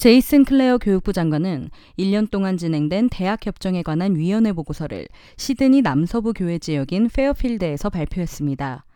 제이슨 클레어 교육부 장관은 1년 동안 진행된 대학 협정에 관한 위원회 보고서를 시드니 남서부 교외 지역인 페어필드에서 발표했습니다.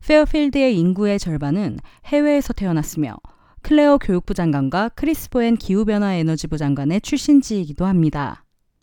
페어필드의 인구의 절반은 해외에서 태어났으며 클레어 교육부 장관과 크리스 보엔 기후변화 에너지부 장관의 출신지이기도 합니다.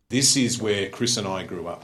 This is where Chris and I grew up.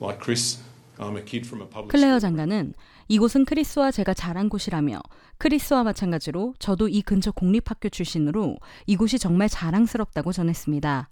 Like Chris, I'm a kid from a public 클레어. 장관은 이곳은 크리스와 제가 자란 곳이라며 크리스와 마찬가지로 저도 이 근처 공립학교 출신으로 이곳이 정말 자랑스럽다고 전했습니다.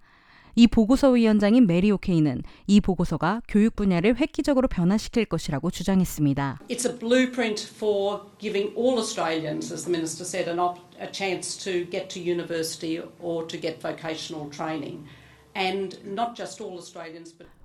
이 보고서 위원장인 메리 오케이는 이 보고서가 교육 분야를 획기적으로 변화시킬 것이라고 주장했습니다. It's a blueprint for giving all Australians, as the Minister said, an op- a chance to get to university or to get vocational training.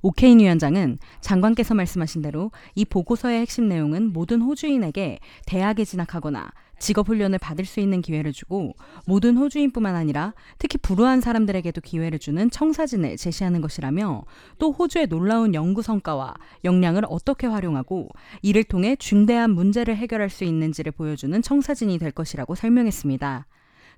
오케인 위원장은 장관께서 말씀하신 대로 이 보고서의 핵심 내용은 모든 호주인에게 대학에 진학하거나 직업 훈련을 받을 수 있는 기회를 주고 모든 호주인뿐만 아니라 특히 불우한 사람들에게도 기회를 주는 청사진을 제시하는 것이라며 또 호주의 놀라운 연구 성과와 역량을 어떻게 활용하고 이를 통해 중대한 문제를 해결할 수 있는지를 보여주는 청사진이 될 것이라고 설명했습니다.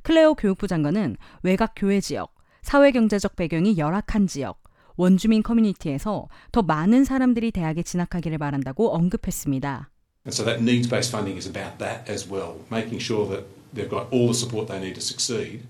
클레오 교육부 장관은 외곽 교회 지역, 사회 경제적 배경이 열악한 지역, 원주민 커뮤니티에서 더 많은 사람들이 대학에 진학하기를 바란다고 언급했습니다. So that needs-based funding is about that as well, making sure that they've got all the support they need to succeed.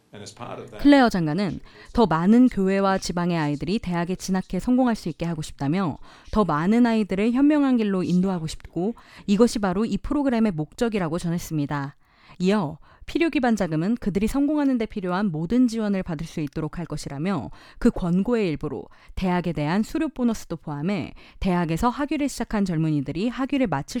And as part of that, 클레어 장관은 더 많은 교회와 지방의 아이들이 대학에 진학해 성공할 수 있게 하고 싶다며 더 많은 아이들을 현명한 길로 인도하고 싶고 이것이 바로 이 프로그램의 목적이라고 전했습니다. 이어 필요 기반 자금은 그들이 성공하는 데 필요한 모든 지원을 받을 수 있도록 할 것이라며 그 권고의 일부로 대학에 대한 수료 보너스도 포함해 대학에서 학위를 시작한 젊은이들이 학위를 마칠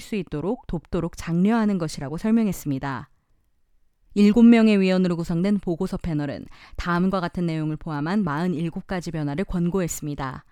수 있도록 돕도록 장려하는 것이라고 설명했습니다. 7명의 위원으로 구성된 보고서 패널은 다음과 같은 내용을 포함한 47가지 변화를 권고했습니다.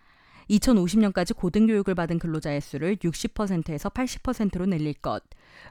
2050년까지 고등교육을 받은 근로자의 수를 60%에서 80%로 늘릴 것,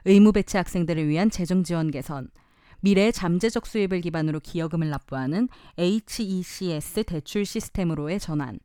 의무 배치 학생들을 위한 재정 지원 개선, 미래 잠재적 수입을 기반으로 기여금을 납부하는 HECS 대출 시스템으로의 전환,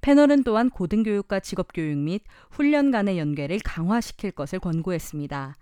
패널은 또한 고등교육과 직업교육 및 훈련 간의 연계를 강화시킬 것을 권고했습니다.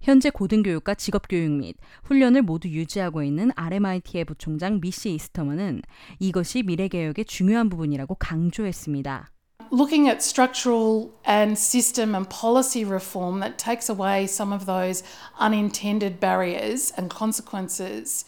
현재 고등교육과 직업교육 및 훈련을 모두 유지하고 있는 RMIT의 부총장 미시 이스터먼은 이것이 미래개혁의 중요한 부분이라고 강조했습니다. Looking at structural and system and policy reform that takes away some of those unintended barriers and consequences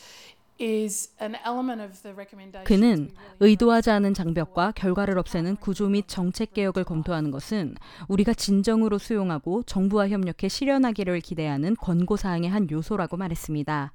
is an element of the recommendations. 그는 의도하지 않은 장벽과 결과를 없애는 구조 및 정책 개혁을 검토하는 것은 우리가 진정으로 수용하고 정부와 협력해 실현하기를 기대하는 권고 사항의 한 요소라고 말했습니다.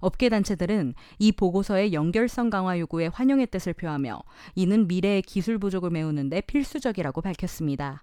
업계 단체들은 이 보고서의 연결성 강화 요구에 환영의 뜻을 표하며 이는 미래의 기술 부족을 메우는데 필수적이라고 밝혔습니다.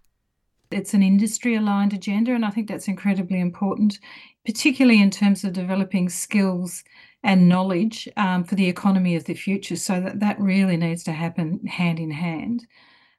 It's an industry aligned agenda, and I think that's incredibly important, particularly in terms of developing skills and knowledge um, for the economy of the future. So that, that really needs to happen hand in hand.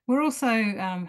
Um,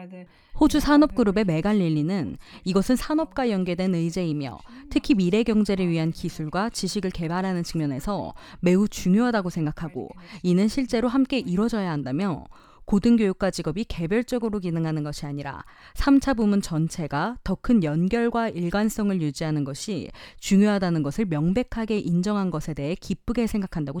호주 산업그룹의 메갈릴리는 이것은 산업과 연계된 의제이며 특히 미래 경제를 위한 기술과 지식을 개발하는 측면에서 매우 중요하다고 생각하고 이는 실제로 함께 이뤄져야 한다며 고등교육과 직업이 개별적으로 기능하는 것이 아니라 3차 부문 전체가 더 큰 연결과 일관성을 유지하는 것이 중요하다는 것을 명백하게 인정한 것에 대해 기쁘게 생각한다고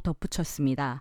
덧붙였습니다.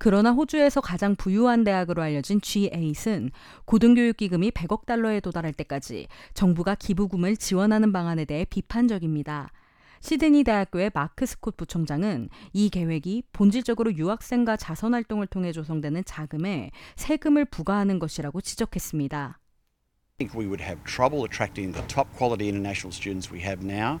그러나 호주에서 가장 부유한 대학으로 알려진 G8은 고등교육 기금이 100억 달러에 도달할 때까지 정부가 기부금을 지원하는 방안에 대해 비판적입니다. 시드니 대학교의 마크 스콧 부총장은 이 계획이 본질적으로 유학생과 자선 활동을 통해 조성되는 자금에 세금을 부과하는 것이라고 지적했습니다. I think we would have trouble attracting the top quality international students we have now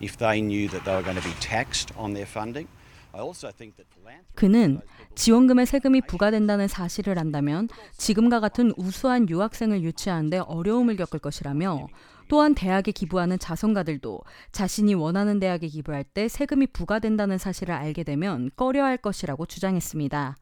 if they knew that they were going to be taxed on their funding. 그는 지원금에 세금이 부과된다는 사실을 안다면 지금과 같은 우수한 유학생을 유치하는데 어려움을 겪을 것이라며 또한 대학에 기부하는 자선가들도 자신이 원하는 대학에 기부할 때 세금이 부과된다는 사실을 알게 되면 꺼려할 것이라고 주장했습니다.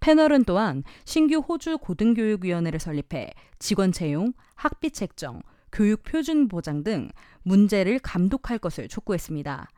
패널은 또한 신규 호주 고등교육위원회를 설립해 직원 채용, 학비 책정, 교육 표준 보장 등 문제를 감독할 것을 촉구했습니다.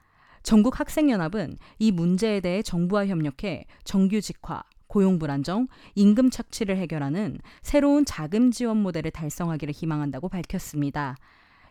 전국 학생연합은 이 문제에 대해 정부와 협력해 정규직화, 고용 불안정, 임금 착취를 해결하는 새로운 자금 지원 모델을 달성하기를 희망한다고 밝혔습니다.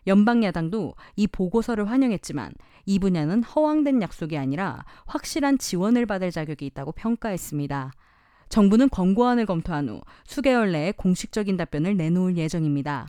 연방 야당도 이 보고서를 환영했지만 이 분야는 허황된 약속이 아니라 확실한 지원을 받을 자격이 있다고 평가했습니다. 정부는 권고안을 검토한 후 수개월 내에 공식적인 답변을 내놓을 예정입니다.